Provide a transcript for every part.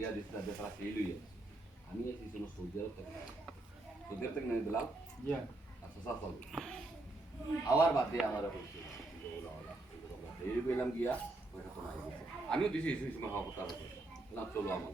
দিয়া দিস না তারা সেই লইয়া আমি এই জন্য সৌদি আরব থেকে সৌদি আরব থেকে দিলাম Yeah. আচ্ছা সাত হবে আবার বাদ দিয়ে আমার এই পেলাম গিয়া ওইটা শোনা আমিও দিছি সেই সময় হওয়া কথা বললাম চলো আমার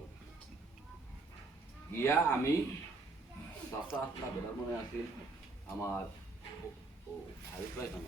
গিয়া আমি সাতটা আটটা বেলার মনে আছে আমার হারিস ভাই কেন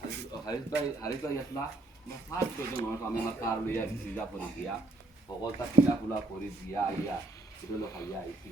হারিস- ভাই হারিস ভাই আসলা আমার দুজন মানুষ আমি আমার কার লইয়া সিজা করে দিয়া সকলটা কিনা ফুলা করে দিয়া আইয়া সেগুলো খাইয়া আইছি।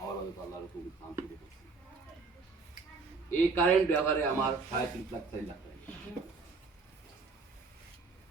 আমার হয়তো আল্লাহর খুব কাম শুরু করছি। এই কারেন্ট ব্যবহারে আমার সাড়ে তিন লাখ চার লাখ টাকা।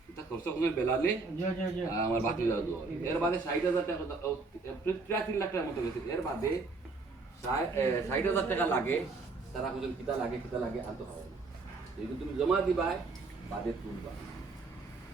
এটা খরচ কমে বেলালে Yeah, yeah, yeah. আমার বাতি যাওয়া দেওয়া এর বাদে ষাট হাজার টাকা ও, প্রায় তিন লাখ টাকার মতো গেছে। এর বাদে ষাট এ, ষাট হাজার টাকা লাগে তারা কোজন কিতা লাগে কিতা লাগে আনতে হবে না। যেহেতু তুমি জমা দিবাই বাদে তুলবা।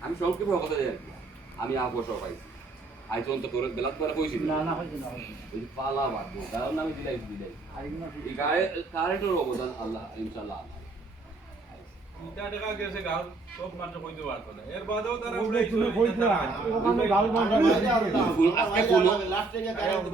আমি সংক্ষেপে কথা যাই আর কি। আমি আগ বছর পাইছি। আইসন তো করে বেলাত করে কইছি না না না ওই পালা বাদ কারণ আমি দিলাই দিলাই এই গায়ে কারেন্টের অবদান আল্লাহ ইনশাল্লাহ ইটা টাকা গেছে গাঁও সব মানুষ কইতে পারতো না। এর বাদেও তারা তুমি না, ওখানে গাল আজকে কোনো কারেন্ট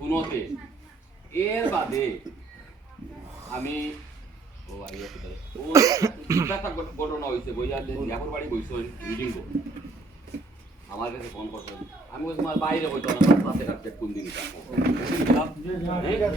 পুনতে এর বাদে আমি ও আইয়া কি করে ও ঘটনা হয়েছে বইয়া বাড়ি বইছো মিটিং কো আমার কাছে ফোন করছে। আমি বলছি, তোমার বাইরে হইতো না পাঁচ পাঁচে কাটতে কোন দিন এটা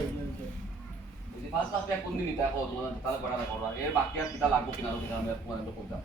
যদি পাঁচ পাঁচে কোন দিন এটা কো তোমার তাহলে বড় না করবা। এর বাকি আর কিটা লাগবো কিনা আমি তোমার তো করতাম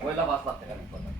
পয়লা পাঁচ লাখ টাকা নিতে পারতাম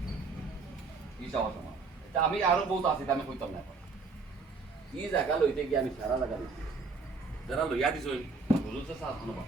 কি চাওয়া তোমার এটা আমি আরও বহুত আছে আমি কইতাম না। কি জায়গা লইতে গিয়ে আমি সারা জায়গা লইছি? যারা লইয়া দিছ, হুজুর তো সাথ নবা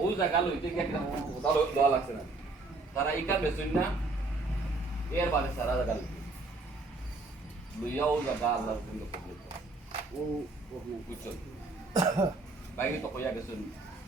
ও জায়গা লইতে গিয়ে কিনা ওটা লওয়া লাগছে না। তারা ইকা বেচুন না কবুল করে। ও ও বুঝছ বাইরে তো কইয়া গেছেন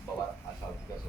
বাবার আশা গেছে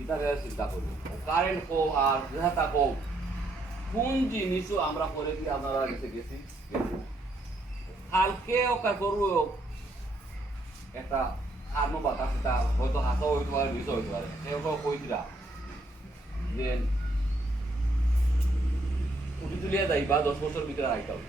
এটা চিন্তা করব কারেন্ট কো আর যেটা কো কোন জিনিসও আমরা করে দিয়ে আপনারা গেছে গেছি কালকে ওকে করব একটা আর্ম বাতাস হয়তো হাতও হইতে পারে নিচও হইতে পারে সেগুলো কই দিলা যে উঠি তুলিয়া যাইবা দশ বছর ভিতরে আইতাও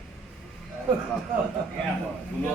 শুনো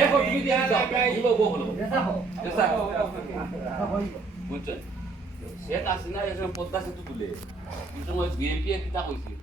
এ কো তুমি দিয়া দাও শুনো গো হলো এসা বুঝছেন? শেখ হাসিনা এসে পদ্মা সেতু তুলে। এই সময় বিএনপি কিতা কইছিল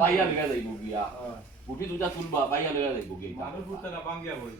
পাইয়া লেগা যাইব গিয়া। উঠি দুটা তুলবা পাইয়া লেগা যাইব গিয়া মানুষ উঠতে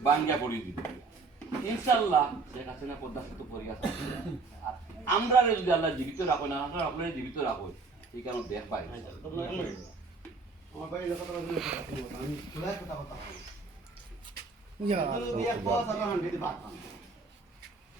বাঙ্গিয়া পড়ি। দিবে। ইনশাআল্লাহ শেখ হাসিনা পদ্মা সেতু পড়িয়া থাকবে। আর আমরা যদি আল্লাহ জীবিত রাখো না আপনারা জীবিত রাখো এই কারণ দেখ পাই।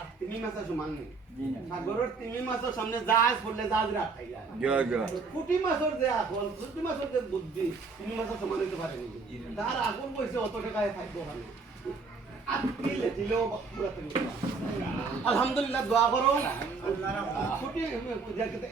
আর তিমি মাছের সমান নেই। সাগরের তিমি মাছের সামনে জাহাজ পড়লে জাহাজ রাখ খাই যায় পুঁটি মাছের যে আকল পুঁটি মাছের যে বুদ্ধি তিমি মাছের সমান হইতে পারেনি তার আকল বসে অত টাকায় থাকব ওখানে আর কি লেটিলেও পুরা তুমি আলহামদুলিল্লাহ দোয়া করো।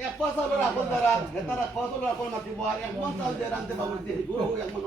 এক আকল আকল মাতিব আর এক রান্ধতে পাবো এক আকল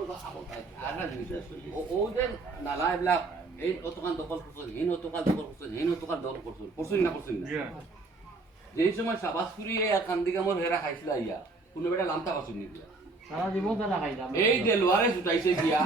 ও যে নালা এইবিলাক এই অতকাল দখল করছেন হেন অতকাল দখল করছেন হেন অতকাল দখল করছেন করছেন না করছেন না? যেই সময় সাবাসপুরি কান্দিগামর হেরা খাইছিল ইয়া কোনো বেটা লামটা পাচ্ছেন নি গিয়া সারা জীবন তারা খাইলাম। এই যে লোয়ারে ছুটাইছে গিয়া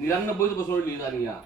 নিরানব্বই বছর নিয়া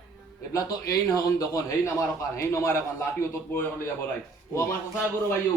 এগুলা তো এই নহন দখন হেই নামার ওখান হেই নমার ওখান লাঠি অত পড়ে গেলে যাব রাই ও আমার কথা করো ভাইও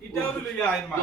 ইটাও তো লইয়া আইন মার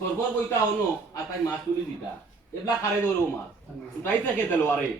সর্বর বইতা হনো আর তাই মাছ তুলি দিতা। এগুলা খারে ধরো মাছ ছুটাই থাকে তেলোয়ারে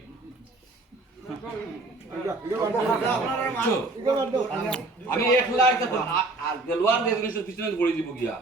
আমি এক লাখ দেলোয়ার জিনিসের পিছনে পড়ে দিব গিয়া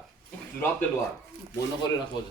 সুরাব দেলোয়ার বন্ধ করে না সহজে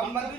আমরা